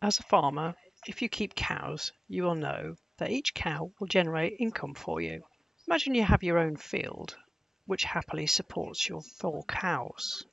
As a farmer, if you keep cows, you will know that each cow will generate income for you. Imagine you have your own field, which happily supports your four cows.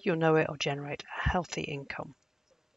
You'll know it will generate a healthy income.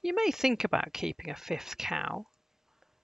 You may think about keeping a fifth cow,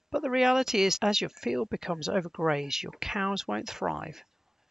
but the reality is as your field becomes overgrazed, your cows won't thrive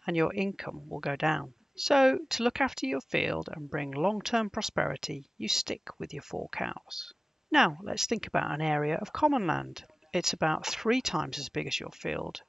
and your income will go down. So to look after your field and bring long-term prosperity, you stick with your four cows. Now let's think about an area of common land. It's about three times as big as your field.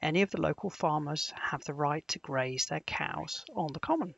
Any of the local farmers have the right to graze their cows on the common.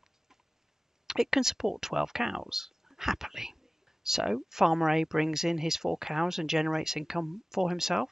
It can support 12 cows, happily. So Farmer A brings in his four cows and generates income for himself.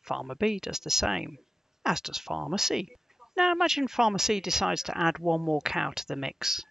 Farmer B does the same, as does Farmer C. Now imagine Farmer C decides to add one more cow to the mix.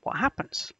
What happens?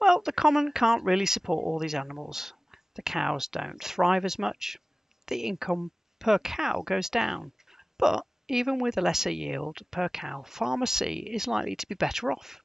Well, the common can't really support all these animals. The cows don't thrive as much. The income per cow goes down. But even with a lesser yield per cow, Farmer C is likely to be better off.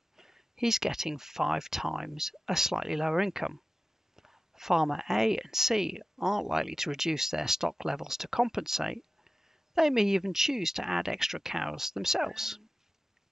He's getting five times a slightly lower income. Farmer A and C aren't likely to reduce their stock levels to compensate. They may even choose to add extra cows themselves.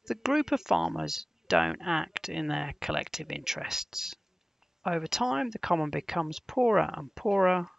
The group of farmers don't act in their collective interests. Over time, the common becomes poorer and poorer.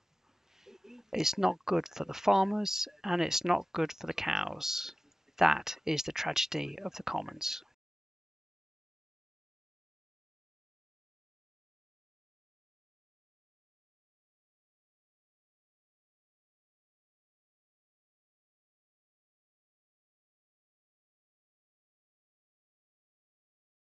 It's not good for the farmers and it's not good for the cows. That is the tragedy of the commons.